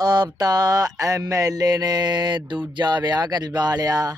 ਆਪ ਤਾਂ ਐਮਐਲਏ ਨੇ ਦੂਜਾ ਵਿਆਹ ਕਰਵਾ ਲਿਆ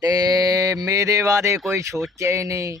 ਤੇ ਮੇਰੇ ਬਾਰੇ ਕੋਈ ਸੋਚਿਆ ਹੀ ਨਹੀਂ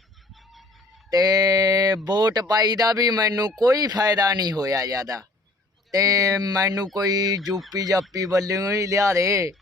ਤੇ ਵੋਟ ਪਾਈ ਦਾ ਵੀ ਮੈਨੂੰ ਕੋਈ ਫਾਇਦਾ ਨਹੀਂ ਹੋਇਆ ਜ਼ਿਆਦਾ ਤੇ ਮੈਨੂੰ ਕੋਈ ਯੂਪੀ ਜਾਪੀ ਵੱਲੋਂ ਹੀ ਲਿਆ ਦੇ,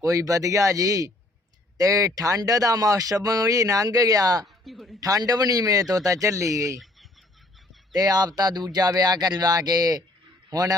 ਕੋਈ ਵਧੀਆ ਜੀ। ਤੇ ਠੰਡ ਦਾ ਮੌਸਮ ਵੀ ਲੰਘ ਗਿਆ, ਠੰਡ ਵੀ ਨਹੀਂ ਮੇਰੇ ਤੋਂ ਤਾਂ ਚੱਲੀ ਗਈ। ਤੇ ਆਪ ਤਾਂ ਦੂਜਾ ਵਿਆਹ ਕਰਵਾ ਕੇ ਹੁਣ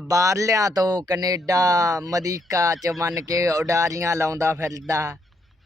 ਬਾਹਰਲਿਆਂ ਤੋਂ ਕੈਨੇਡਾ, ਅਮਰੀਕਾ ਚ ਮੰਨ ਕੇ ਉਡਾਰੀਆਂ ਲਾਉਂਦਾ ਫਿਰਦਾ।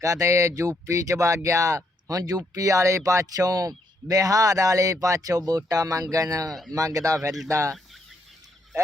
ਕਦੇ ਯੂਪੀ ਚ ਵਗ ਗਿਆ। ਹੁਣ ਯੂਪੀ ਵਾਲੇ ਪਾਛੋਂ, ਬਿਹਾਰ ਵਾਲੇ ਪਾਛੋਂ ਵੋਟਾਂ ਮੰਗਣ, ਮੰਗਦਾ ਫਿਰਦਾ।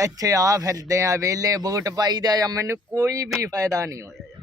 ਇੱਥੇ ਆ ਫਿਰਦੇ ਆ ਵੇਲੇ ਵੋਟ ਪਾਈਦਾ ਜਾਂ ਮੈਨੂੰ ਕੋਈ ਵੀ ਫਾਇਦਾ ਨਹੀਂ ਹੋਇਆ। ਯਾਰ।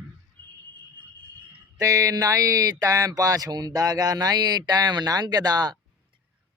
ਤੇ ਨਾ ਹੀ ਟਾਈਮ ਪਾਸ ਹੁੰਦਾਗਾ, ਨਾ ਹੀ ਟਾਈਮ ਲੰਘਦਾ।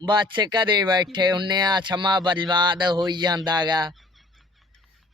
ਬਸ ਘਰੇ ਬੈਠੇ ਹੁੰਨੇ ਆ, ਸਮਾਂ ਬਰਬਾਦ ਹੋਈ ਜਾਂਦਾਗਾ।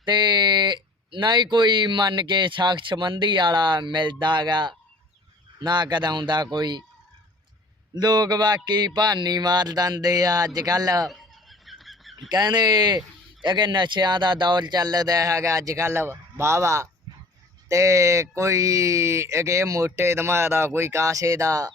ਤੇ ਨਾ ਹੀ ਕੋਈ ਮੰਨ ਕੇ ਸਾਖ ਸੰਬੰਧੀ ਵਾਲਾ ਮਿਲਦਾਗਾ, ਨਾ ਕਦਾ ਹੁੰਦਾ ਕੋਈ। ਲੋਕ ਬਾਕੀ ਭਾਨੀ ਮਾਰ ਦਿੰਦੇ ਆ ਅੱਜ ਕੱਲ ਕਹਿੰਦੇ ਇਹ ਨਸ਼ਿਆਂ ਦਾ ਦੌਰ ਚੱਲਦਾ ਹੈਗਾ ਅੱਜ ਕੱਲ ਵਾਵਾ ਤੇ ਕੋਈ ਇਹ ਮੋਟੇ ਦਿਮਾਗ ਦਾ, ਕੋਈ ਕਾਸੇ ਦਾ,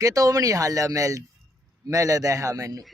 ਕਿਤੋਂ ਵੀ ਨਹੀਂ ਹੱਲ ਮਿਲ ਮਿਲਦਾ ਹੈ ਮੈਨੂੰ।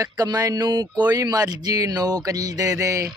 ਇੱਕ ਮੈਨੂੰ ਕੋਈ ਮਰਜ਼ੀ ਨੌਕਰੀ ਦੇ ਦੇ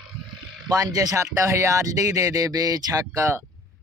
5-7 ਹਜ਼ਾਰ ਦੀ ਦੇ ਦੇ ਬੇਸ਼ੱਕ।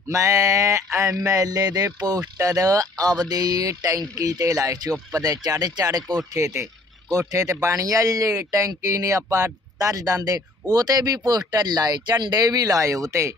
ਮੈਂ ਐਮਐਲਏ ਦੇ ਪੋਸਟਰ ਆਪਦੀ ਟੈਂਕੀ ਤੇ ਲਾਏ ਸੀ, ਉੱਪਰ ਦੇ ਚੜ ਚੜ ਕੋਠੇ ਤੇ। ਕੋਠੇ ਤੇ ਪਾਣੀ ਵਾਲੀ ਟੈਂਕੀ ਨੇ ਆਪਾਂ ਧਰ ਦਿੰਦੇ, ਉਹ ਤੇ ਵੀ ਪੋਸਟਰ ਲਾਏ, ਝੰਡੇ ਵੀ ਲਾਏ ਉਹ ਤੇ।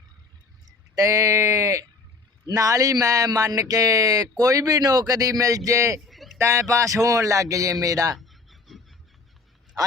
ਤੇ ਨਾਲ ਹੀ ਮੈਂ ਮੰਨ ਕੇ ਕੋਈ ਵੀ ਨੌਕਰੀ ਮਿਲ ਜੇ ਟਾਈਮ ਪਾਸ ਹੋਣ ਲੱਗ ਜੇ ਮੇਰਾ।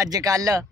ਅੱਜ ਕੱਲ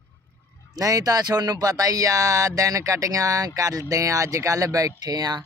ਨਹੀਂ ਤਾਂ ਤੁਹਾਨੂੰ ਪਤਾ ਹੀ ਆ, ਦਿਨ ਕਟੀਆਂ ਕਰਦੇ ਆ ਅੱਜ ਕੱਲ ਬੈਠੇ ਆ।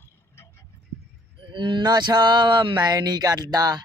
ਨਸ਼ਾ ਮੈਂ ਨਹੀਂ ਕਰਦਾ।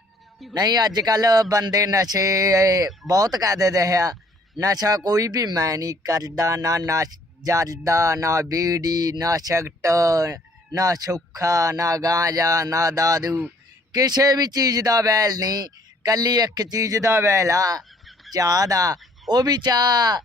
ਨਹੀਂ ਅੱਜ ਕੱਲ ਬੰਦੇ ਨਸ਼ੇ ਬਹੁਤ ਕਰਦੇ ਰਹੇ ਆ। ਨਸ਼ਾ ਕੋਈ ਵੀ ਮੈਂ ਨਹੀਂ ਕਰਦਾ, ਨਾ ਨਾ ਜਰਦਾ, ਨਾ ਬੀੜੀ, ਨਾ ਸਿਗਰਟ ਨਾ ਸੁੱਖਾ, ਨਾ ਗਾਂਜਾ, ਨਾ ਦਾਦੂ। ਕਿਸੇ ਵੀ ਚੀਜ਼ ਦਾ ਵੈਲ ਨਹੀਂ, ਕੱਲੀ ਇੱਕ ਚੀਜ਼ ਦਾ ਵੈਲ ਆ, ਚਾਹ ਦਾ। ਉਹ ਵੀ ਚਾਹ।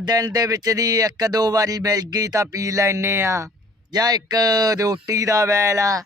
ਦਿਨ ਦੇ ਵਿੱਚ ਦੀ ਇੱਕ ਦੋ ਵਾਰੀ ਮਿਲ ਗਈ ਤਾਂ ਪੀ ਲੈਨੇ ਆ। ਜਾਂ ਇੱਕ ਰੋਟੀ ਦਾ ਵੈਲ ਆ।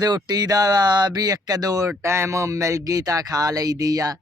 ਰੋਟੀ ਦਾ ਵੀ ਇੱਕ ਦੋ ਟਾਈਮ ਮਿਲ ਗਈ ਤਾਂ ਖਾ ਲਈਦੀ ਆ।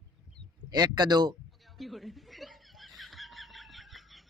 ਇੱਕ ਦੋ।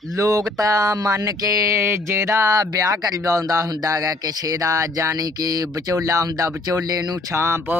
ਲੋਕ ਤਾਂ ਮੰਨ ਕੇ ਜਿਹਦਾ ਵਿਆਹ ਕਰਵਾਉਂਦਾ ਹੁੰਦਾ ਹੈਗਾ, ਕਿਸੇ ਦਾ ਜਾਣੀ ਕਿ ਵਿਚੋਲਾ ਹੁੰਦਾ, ਵਿਚੋਲੇ ਨੂੰ ਛਾਂਪ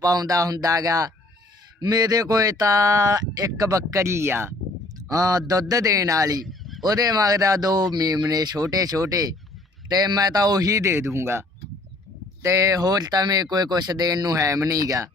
ਪਾਉਂਦਾ ਹੁੰਦਾ ਹੈਗਾ। ਮੇਰੇ ਕੋਲ ਤਾਂ ਇੱਕ ਬੱਕਰੀ ਆ ਦੁੱਧ ਦੇਣ ਵਾਲੀ। ਉਹਦੇ ਮਗਰ ਦੋ ਮੇਮਣੇ ਛੋਟੇ ਛੋਟੇ, ਤੇ ਮੈਂ ਤਾਂ ਉਹੀ ਦੇ ਦੂੰਗਾ ਤੇ ਹੋਰ ਤਾਂ ਮੇਰੇ ਕੋਲ ਕੁਛ ਦੇਣ ਨੂੰ ਹੈ ਵੀ ਨਹੀਂਗਾ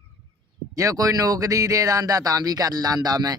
ਜੇ ਕੋਈ ਨੌਕਰੀ ਦੇ ਦਿੰਦਾ ਤਾਂ ਵੀ ਕਰ ਲਾਂਦਾ ਮੈਂ।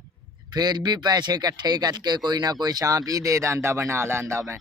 ਫਿਰ ਵੀ ਪੈਸੇ ਇਕੱਠੇ ਕਰਕੇ ਕੋਈ ਨਾ ਕੋਈ ਸ਼ਾਂਪ ਹੀ ਦੇ ਦਿੰਦਾ, ਬਣਾ ਲੈਂਦਾ ਮੈਂ।